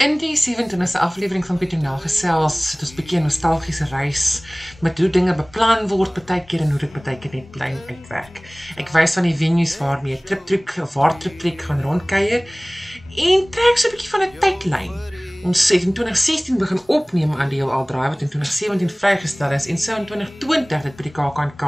In die 27ste aflewering van Pieter Nagesels het ons 'n bietjie nostalgiese reis met hoe dinge beplan word partykeer en hoe dit partykeer net bly uitwerk. Ek wys van die venues waarmee Triptruk of waar Triptruk gaan rondkuier en trek so 'n bietjie van 'n tydlyn ons het in 2016 begin opneem aan die al draai wat in 2017 vrygestel is en sou in 2020 dit by die KAKNK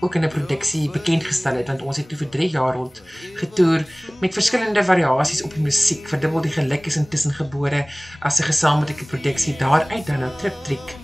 ook in 'n produksie bekend gestel het want ons het toe vir 3 jaar rond getoer met verskillende variasies op die musiek verdubbel die geluk is intussen gebore as 'n gesamentlike produksie daaruit dan nou Trip Trick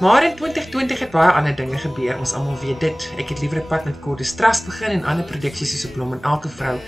Maar in 2020 het baie ander dinge gebeur. Ons almal weet dit. Ek het liewer 'n pad met Cordis Trust begin en ander produksies soos op Blom en elke vrou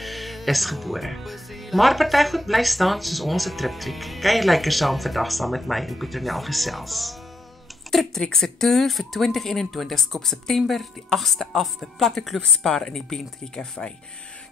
is gebore. Maar party goed bly staan soos ons 'n triptriek. Kyk lekker saam vandag saam met my en Pieter Nel gesels. Triptriek se toer vir 2021 skop September die 8ste af by Platte Kloof Spar in die Bentry Cafe.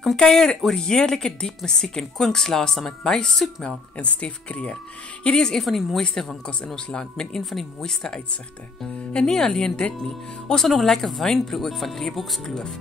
Kom kuier oor heerlike diep musiek en kwinkslaas saam met my soetmelk en Stef Kreer. Hierdie is een van die mooiste winkels in ons land met een van die mooiste uitsigte. En nie alleen dit nie, ons het nog lekker wyn proe ook van Reeboks Kloof.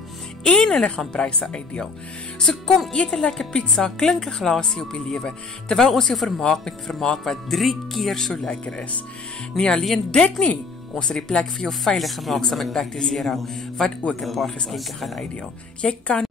En hulle gaan pryse uitdeel. So kom eet 'n lekker pizza, klink 'n glasie op die lewe terwyl ons jou vermaak met vermaak wat 3 keer so lekker is. Nie alleen dit nie, Ons het die plek vir jou veilig gemaak saam met Back to Zero wat ook 'n paar geskenke gaan uitdeel. Jy kan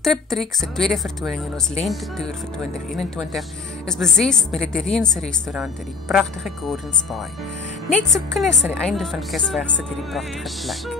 Triptrix se tweede vertoning in ons lente toer vir 2021 is beses met 'n Mediterrane restaurant in die pragtige Gordons Bay. Net so knus aan die einde van Kisweg sit hierdie pragtige plek.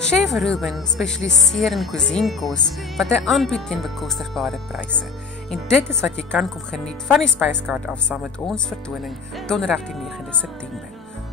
Chef Ruben spesialiseer in kuisinekos wat hy aanbied teen bekostigbare pryse. En dit is wat jy kan kom geniet van die spyskaart af saam met ons vertoning Donderdag die 9de September.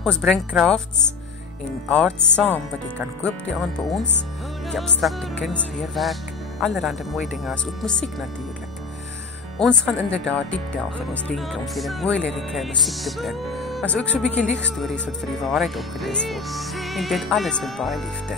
Ons bring crafts en art saam wat jy kan koop die aand by ons. Die abstrakte kunsleerwerk allerlei mooi dinge as ook musiek natuurlik. Ons gaan inderdaad diep delf in ons denke om vir 'n mooi lirieke musiek te bring. As ook so 'n bietjie liefstories wat vir die waarheid opgelees word en dit alles met baie liefde.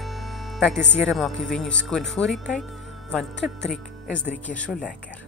Praktiseer maak die venue skoon voor die tyd want Trip Trick is drie keer so lekker.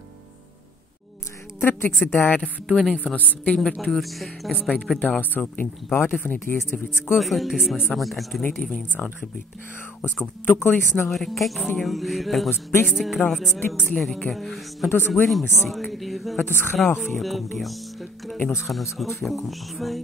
Triptych se derde vertoning van ons September toer is by die Pedastop in Bade van die Dieste Wit Skool vir Autisme saam met Antoinette Events aangebied. Ons kom tokkel die snare, kyk vir jou, by ons beste crafts tips lirieke, want ons hoor die musiek wat ons graag vir jou kom deel en ons gaan ons goed vir jou kom afval.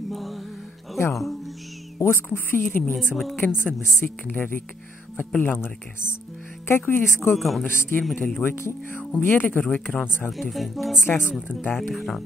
Ja, ons kom vier die mense met kuns en musiek en liriek wat belangrik is. Kyk hoe jy die skool kan ondersteun met 'n loetjie om heerlike rooi kranshout te wen, slegs R130.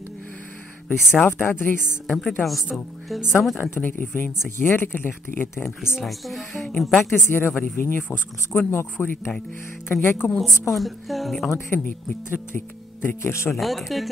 By dieselfde adres in Bredasdorp, saam met Antoinette Events, 'n heerlike ligte ete ingesluit. En back to zero wat die venue vir ons kom skoonmaak voor die tyd, kan jy kom ontspan en die aand geniet met Triptrick, drie keer so lekker.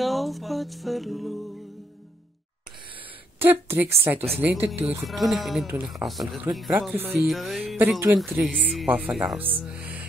Triptrick sluit ons lente toer vir 2021 af in Groot Brakrivier by die Twin Trees House.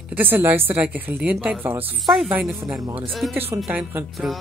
Dit is 'n luisterryke geleentheid waar ons vyf wyne van Hermanus Pietersfontein gaan proe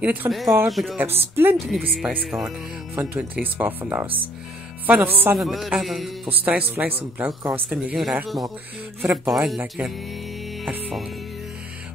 en dit gaan paar met 'n splint nuwe spyskaart van Twin Trees Wafflehouse. Vanaf salm met ewe, volstreysvleis en blou kaas kan jy jou regmaak vir 'n baie lekker ervaring.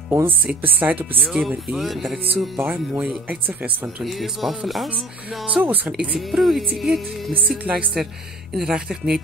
Ons het besluit op 'n skemer uur omdat dit so baie mooi uitsig is van Twin Trees Wafflehouse. So ons gaan ietsie proe, ietsie eet, musiek luister en regtig net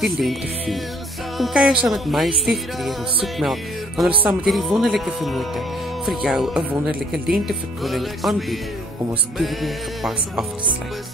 die lente vier. Kom kuier saam met my Stef Kreer en soekmelk wanneer ons saam met hierdie wonderlike vernote vir jou 'n wonderlike lente verkoeling aanbied om ons toerien gepas af te sluit.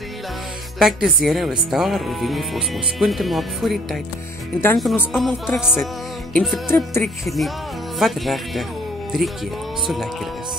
Back to zero is daar om dinge vir ons om skoon te maak voor die tyd en dan kan ons almal terugsit en vir trip trek geniet wat regtig drie keer so lekker is.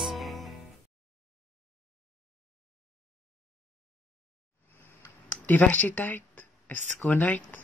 Diversiteit is skoonheid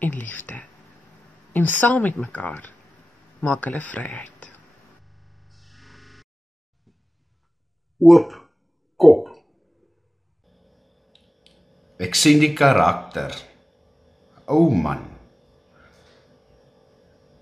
en liefde. En saam met mekaar maak hulle vryheid. Oop kop. Ek sien die karakter. Ou man.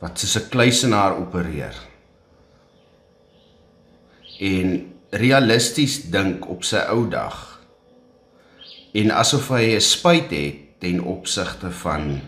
Wat soos 'n kluisenaar opereer. En realisties dink op sy ou dag. En asof hy 'n spyt het ten opsigte van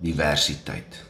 diversiteit.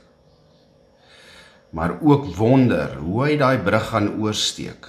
Maar ook wonder hoe hy daai brug gaan oorsteek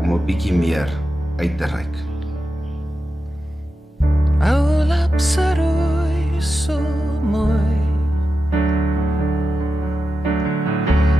om 'n bietjie meer uit te reik. Ou lapseroy so mooi.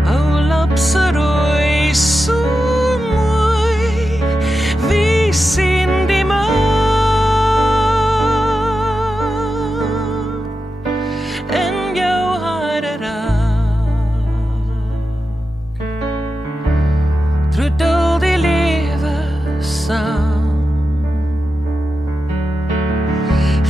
Ou lapseroy so mooi. troetel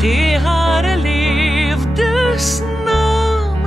Gee haar 'n liefdesnaam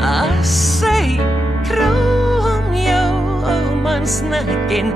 as sy kroon jou ou man snik en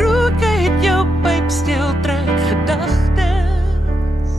rook uit jou pyp stil trek gedagtes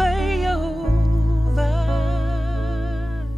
by jou werk.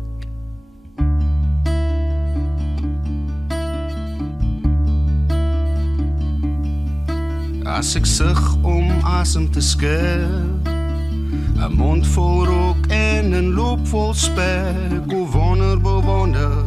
As ek sug om asem te skep 'n mond vol rook en 'n loop vol spek, o wonder bewonder.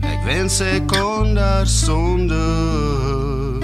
Ek wens ek kon daar sonder.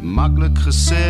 Maklik gesê,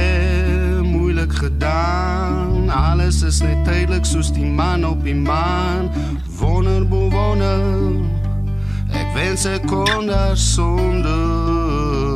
moeilik gedaan. Alles is net tydelik soos die man op die maan. Wonder bewonder. Ek wens ek kon daar sonder.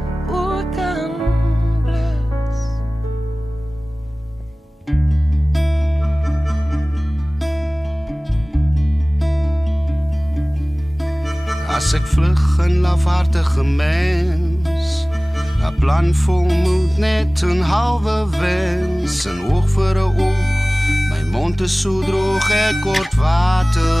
So droog ek kort water.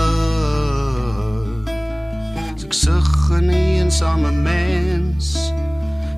As ek sug in 'n eensame mens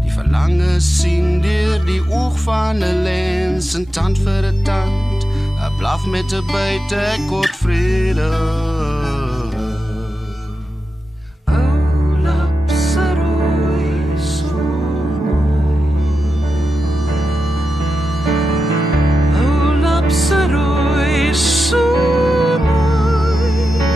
die verlange sien deur die oog van 'n lens. En tand vir 'n tand 'n blaf met 'n byt ek kort vrede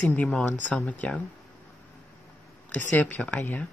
sien die maan saam met jou? Is jy op jou eie?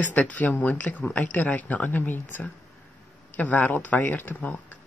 Is dit vir jou moontlik om uit te reik na ander mense? Jou wêreld wyeer te maak?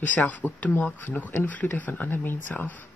Jouself oop te maak vir nog invloede van ander mense af?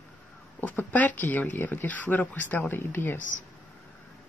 Of beperk jy jou lewe deur vooropgestelde idees?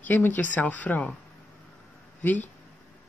Jy moet jouself vra: Wie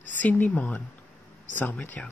sien die maan saam met jou?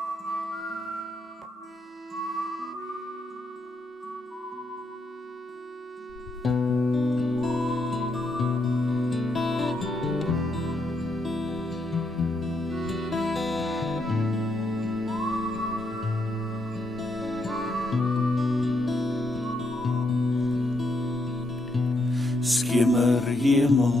Skimmer hemel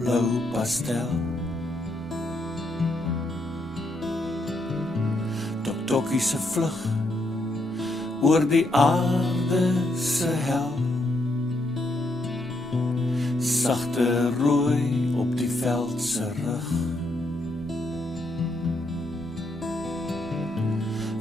blou pastel Tok tokkie se vlug oor die aarde se hel sagte rooi op die veld se rug.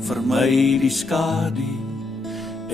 Vir my die skadu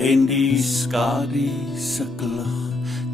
en die skadu se klug.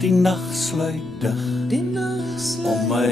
Die nag sluit dig Die nag sluit om my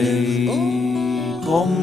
kom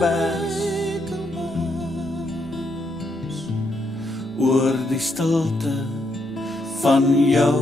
bers oor die stilte van jou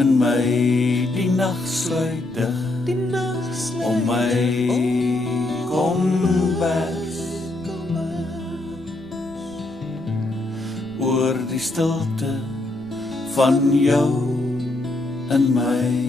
in my die nag sluit dig die nag sluit om my kom bers oor die stilte van jou in my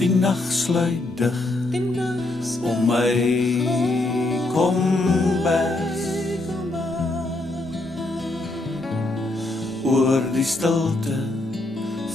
die nag sluit dig die nag om my kom bers oor die stilte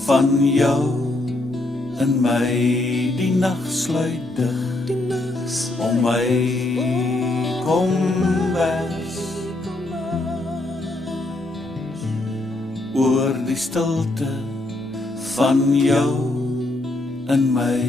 van jou in my die nag sluit dig die nag om my kom bers oor die stilte van jou in my.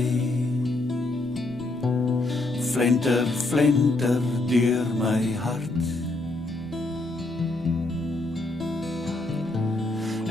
Flenter flenter deur my hart.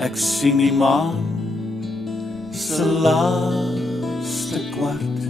Ek sien die maan se laaste kwart.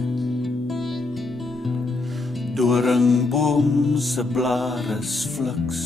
Doringboom se blare fliks.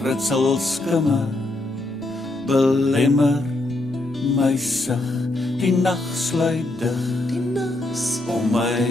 Ritsel skimme belemmer my sig. Die nag sluit dig die nag sluit om my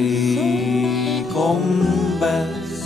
kom bes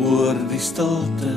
oor die stilte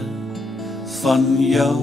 van jou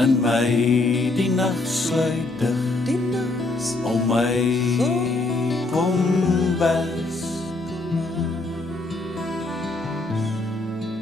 in my. Die nag sluit dig die nag sluit om my kom bes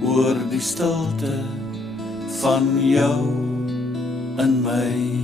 oor die stilte van jou in my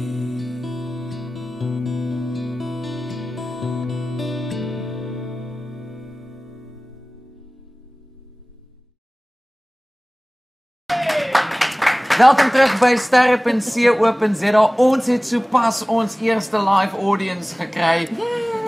Welkom terug by sterre.co.za. Ons het sopas ons eerste live audience gekry.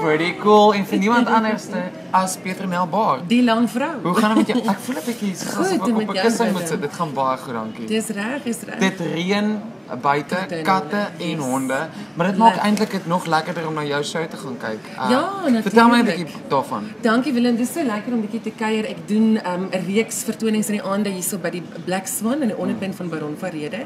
Pretty cool en vir niemand anderste as Petronel Baar. Die lang vrou. Hoe gaan dit met jou? Ek voel 'n bietjie soos Goed, ek en op met 'n jou, kussing moet Willem? sit. Dit gaan baie goed, dankie. Dis reg, is reg. Dit reën buite, Katte en katte honde, en yes. honde, maar dit maak Lekker. eintlik dit nog lekkerder om na jou show te gaan kyk. Uh, Ja, Vertel my 'n natuurlijk. bietjie daarvan. Dankie Willem, dis so lekker om bietjie te kuier. Ek doen um, 'n reeks vertonings in die aande hierso by die Black Swan in die onderpunt van Baron van Rede.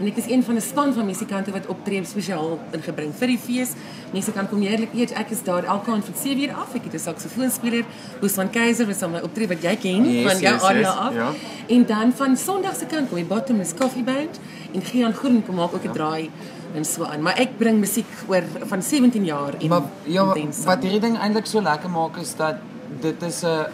En ek is een van 'n span van musikante wat optree spesiaal ingebring vir die fees. Mense kan kom heerlik eet. Ek is daar elke aand van 7 uur af. Ek het 'n saksofoonspeler, Boes van Keiser wat sal my optree wat jy ken Yes, van jou yes, area yes, af. ja. En dan van Sondag se kant kom die Bottomless Coffee Band en Gian Groen kom maak ook 'n draai en so aan. Maar ek bring musiek oor van 17 jaar en Maar ja, wat hierdie ding eintlik so lekker maak is dat dit is 'n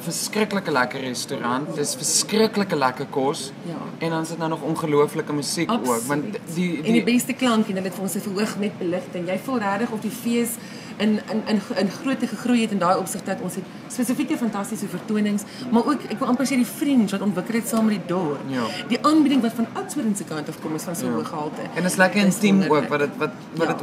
verskriklike lekker restaurant. Dis verskriklike lekker kos. Ja. En dan sit nou nog ongelooflike musiek ook, want Absoluut. die en die die beste klank en hulle het vir ons 'n verhoog met beligting. Jy voel regtig of die fees in in in in grootte gegroei het in daai opsig dat ons het spesifieke fantastiese vertonings, maar ook ek wil amper sê die vriend wat ontwikkel het saam met die dorp. Ja. Die aanbieding wat van Oudtshoorn se kant af kom is van so 'n hoë gehalte. en is lekker intiem ook wat dit wat wat Ja. dit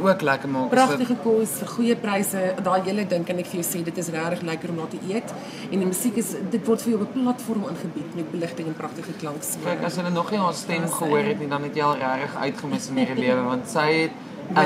ook lekker maak. is Pragtige kos vir goeie pryse. Daai hele ding kan ek vir jou sê, dit is regtig lekker om na te eet. En die musiek is dit word vir jou op 'n platform aangebied met beligting en pragtige klanksmaak. Kyk, as jy nog nie haar stem Ja, gehoor het nie, dan het jy al regtig uitgemis in hierdie lewe want sy het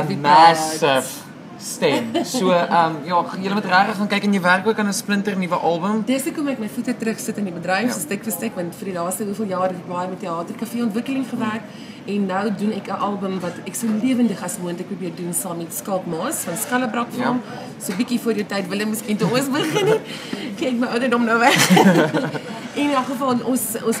'n massive stem. So, ehm um, ja, jy moet regtig gaan kyk en jy werk ook aan 'n splinter nuwe album. Dis hoekom ek my voete terug sit in die bedryf, Ja. so stuk vir stuk, want vir die laaste hoeveel jaar het ek baie met teaterkafee ontwikkeling gewerk en nou doen ek 'n album wat ek so lewendig as moontlik probeer doen saam met Skalk Maas van Skallebrak Farm. So bietjie voor jou tyd wil ek miskien toe ons begin het. kyk my ouderdom nou weg. in elk geval ons ons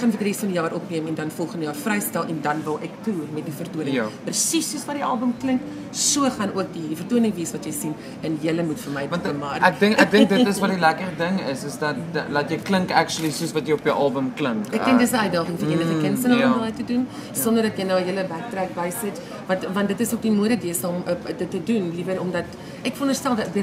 gaan vir die res van die jaar opneem en dan volgende jaar vrystel en dan wil ek toer met die vertoning. Ja. Presies soos wat die album klink, so gaan ook die, die vertoning wees wat jy sien en jy moet vir my Want bemaak. ek dink ek dink dit is wat die lekker ding is, is dat dat dat jy klink actually soos wat jy op jou album klink. Ek dink dis 'n uitdaging vir enige kunstenaar ja. om daai te doen sonder dat jy nou hele backtrack bysit want want dit is ook die mode deesdae om uh, dit te doen liewer omdat ek veronderstel dat die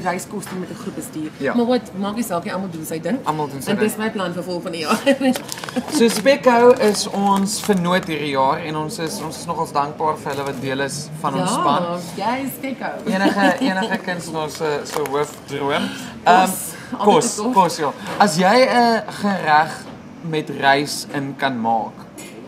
reiskoste met 'n groep is duur. Ja. Maar wat maak nie saak nie, almal doen sy ding. Almal doen sy En ding. dis my plan vir volgende jaar. So Spekko is ons vernoot hierdie jaar en ons is ons is nogals dankbaar vir hulle wat deel is van ons span. Ja, jy Gekko. Enige enige kunstenaar se se hoofdroom. Ehm altyd kos, kos. ja. As jy 'n gereg met rys in kan maak.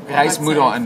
Wees.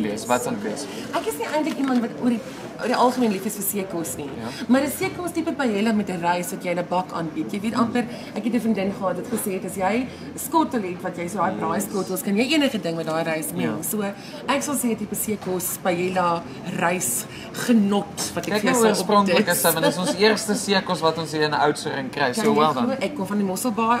wees? Wat sal dit wees? Ek is nie eintlik iemand wat oor die oor die algemeen lief is vir seekos nie. Ja. Maar 'n seekos tipe paella met 'n rys wat jy in 'n bak aanbied. Jy weet amper, ek het 'n vriendin gehad wat gesê het as jy 'n skottel het wat jy so daai braai skottels kan jy enige ding met daai rys meng. Ja. So ek sal sê tipe seekos paella rys genot wat ek vir nou jou oorspronklik is dit, dis ons eerste seekos wat ons hier in Oudtshoorn kry. Kan So jy well glo? done. Ek kom van die Mosselbaai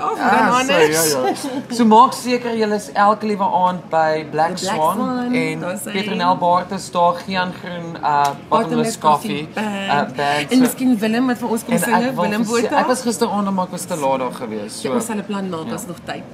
af, dan so, ja, ja. So maak seker julle is elke liewe aand by Black Black Swan Swan, en Petronel Baartes daar Gian Groen uh bottomless coffee uh band. En miskien Willem wat vir ons kom sing, Willem Botha. Ek was gisteraand maar ek was te laat daar gewees. Ja, So ons sal 'n plan maak Ja. as nog tyd.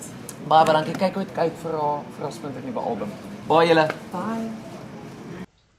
baie dankie. Kyk uit uit vir haar vir haar splinter nuwe album. Baie julle Bye.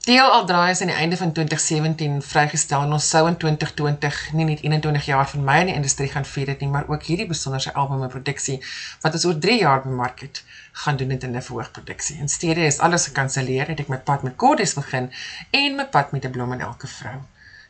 Deel al draai is aan die einde van 2017 vrygestel en ons sou in 2020 nie net 21 jaar van my in die industrie gaan vier dit nie, maar ook hierdie besonderse album en produksie wat ons oor 3 jaar bemark het, gaan doen dit in 'n verhoogproduksie. In steede is alles gekanselleer, het ek my pad met Cordes begin en my pad met 'n blom en elke vrou.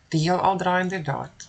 Deel al draai inderdaad.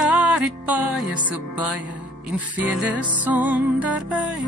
Jaar het baie so baie en vele sonder by.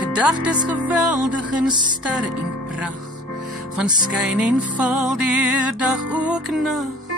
Gedagtes geweldig in sterre en pragt van skyn en val deur dag ook nag.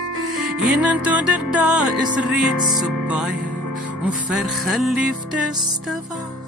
21 dae is reeds so baie om vir geliefdes te wag.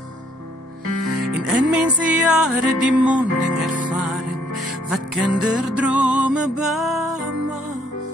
En in mense jare die mondeling ervaring wat kinderdrome bemag.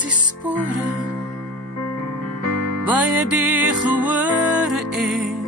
Die spore Baie die gehore en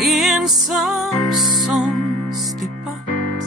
Eensaam soms die pad.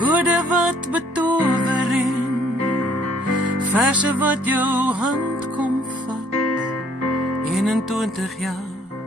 Woorde wat betover en Verse wat jou hand kom vat 21 jaar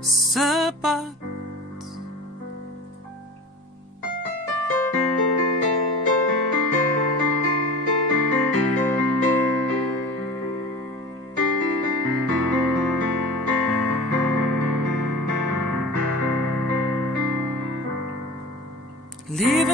se pad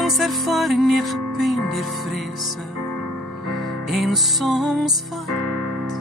lewenservaring neergepen deur vrese. En soms wat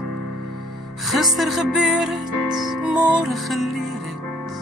gister gebeur het môre geleer het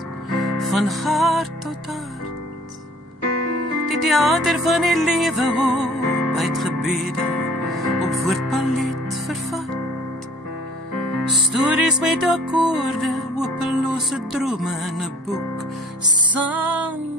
van hart tot hart. Die teater van die lewe op uit gebede op woordpalet vervat. Stories met akkoorde hopelose drome in 'n boek saamgevat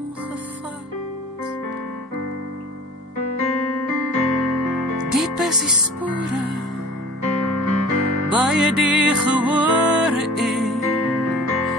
die gehore en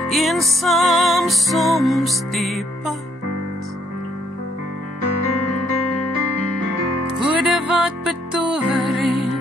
eensaam soms die pad. Woorde wat betower en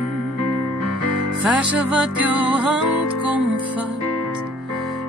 verse wat jou hand kom vat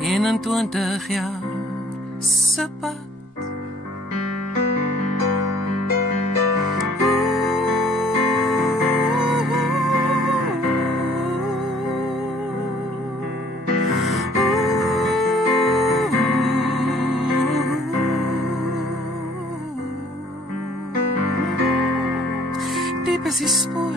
21 jaar se pad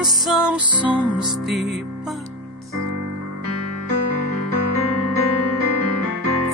eensaam soms die pad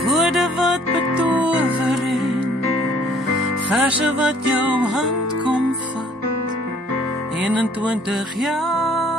woorde wat betover en verse wat jou hand kom vat. 21 jaar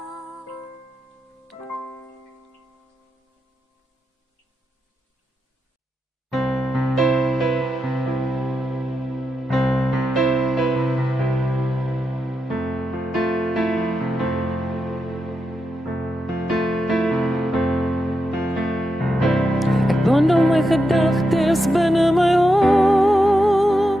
gedagtes binne my hop.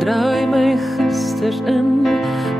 Draai my gisters in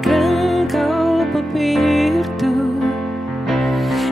krinkel papier toe.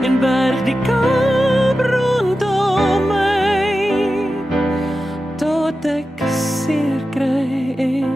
En berg die kaap rondom my tot ek seer kry en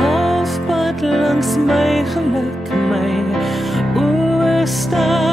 halfpad langs my geluk my oë stadig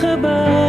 gebouw.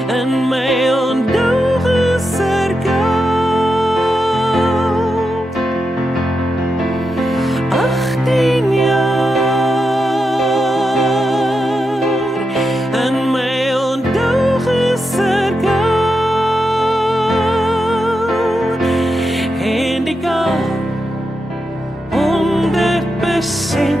Procent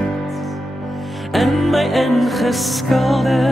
in my ingeskilde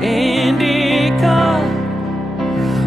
en die kaap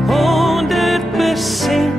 honderd persent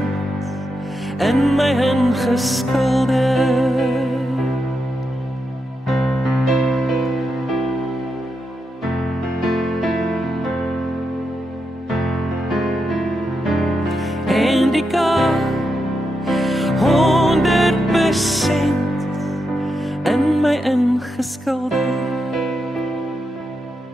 in my ingeskilde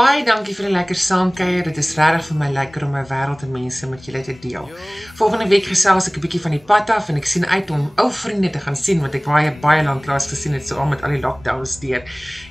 Baie dankie vir die lekker saamkuier. Dit is regtig vir my lekker om my wêreld en mense met julle te deel. Volgende week gesels ek 'n bietjie van die pad af en ek sien uit om ou vriende te gaan sien wat ek baie baie lank lank gesien het so al met al die lockdowns deur.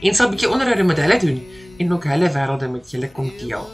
En sal 'n bietjie onderhoude met hulle doen en ook hulle wêrelde met julle kom deel.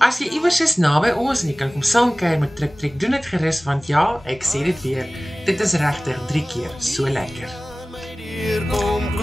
As jy iewers is naby ons en jy kan kom saamkuier met Trip Trek, doen dit gerus want ja, ek sê dit weer, dit is regtig 3 keer so lekker.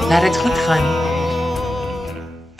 Laat dit goed gaan.